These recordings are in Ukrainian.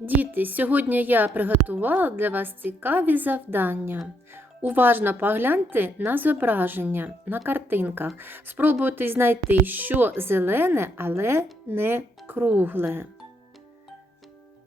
Діти, сьогодні я приготувала для вас цікаві завдання. Уважно погляньте на зображення на картинках. Спробуйте знайти, що зелене, але не кругле.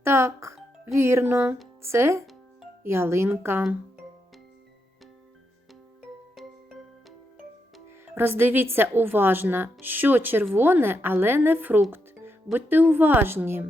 Так, вірно, це ялинка. Роздивіться уважно, що червоне, але не фрукт. Будьте уважні.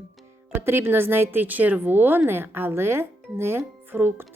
Потрібно знайти червоне, але не фрукт.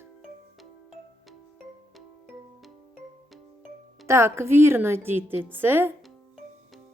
Так, вірно, діти, це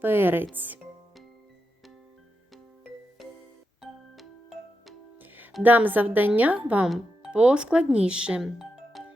перець. Дам завдання вам поскладніше.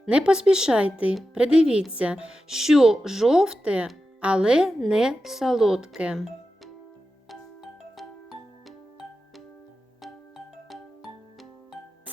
Не поспішайте, придивіться, що жовте, але не солодке.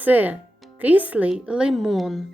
Це кислий лимон.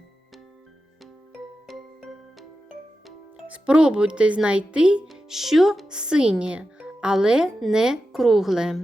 Спробуйте знайти, що синє, але не кругле.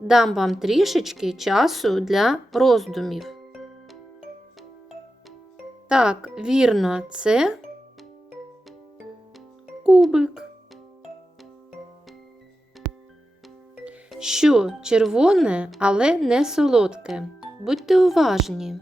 Дам вам трішечки часу для роздумів. Так, вірно, це кубик. Що червоне, але не солодке. Будьте уважні.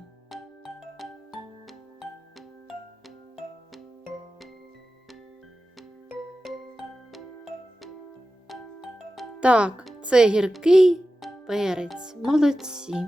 Так, це гіркий перець. Молодці.